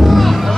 Come on.